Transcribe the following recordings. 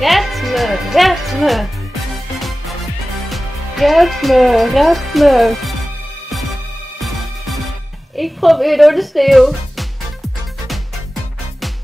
Red me, red me. Red me, red me. Ik probeer door de sneeuw.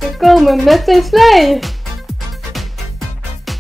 Ze komen met zijn slee.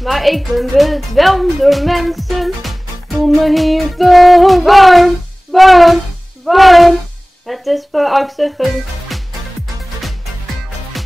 Maar ik ben bedwelmd door mensen. Voel me hier toch warm, warm, warm. Het is beangstigend.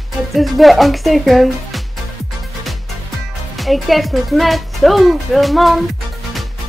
Het is beangstigend. Ik kerstmis met zoveel man.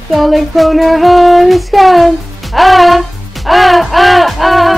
Zal ik gewoon naar huis gaan? Ah, ah, ah, ah.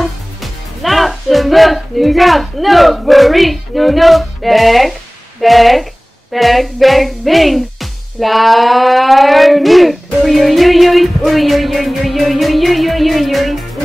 Laten we nu gaan. No worry, no, no. Back, back, back, back, bing. Klaar nu. Oei oei oei oei oei oei oei oei oei oei oei oei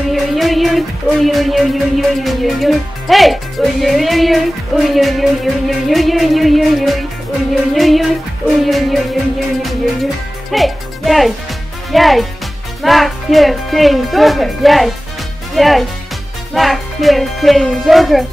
oei oei Jij! Maak je geen zorgen! Jij! Jij! Maak je geen zorgen!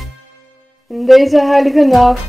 In deze heilige nacht.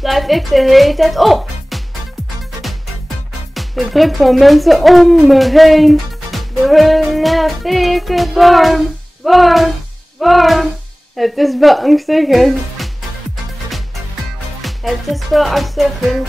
Blijf ik de hele tijd op! De druk van mensen om me heen. Door hun heb ik het warm, warm, warm. Het is beangstigend. Het is beangstigend.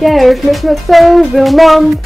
Ja już myśmy sobie mam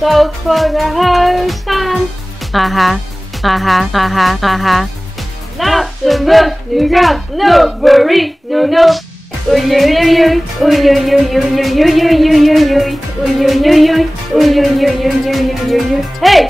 So for the house staan Aha, aha, aha, aha Laatste we nu gaat No worry, no no Hey!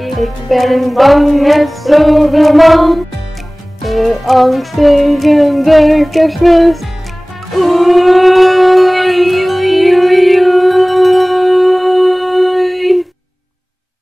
Ik ben bang met zoveel man. Beangstigende kerstmis. Oei, oei, oei, oei.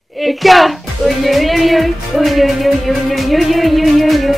Ik ga. Oei, oei, oei, oei, oei, oei, oei, oei, oei, oei, oei.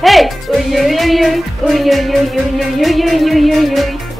Hey! Oei, oei, oei, oei, oei, oei, oei, oei, oei, oei, oei, oei, oei,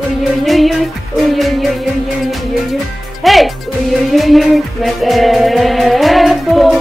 oei, oei, oei, oei, oei, oei, Apple.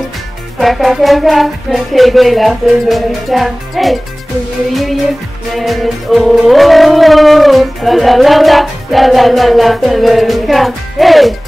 Ga, ga, ga, ga, met GB laten we gaan. Hey! Oei, oei, oei, oei, met ons. La, la, la, la, la, la, la, laten we gaan. Hey!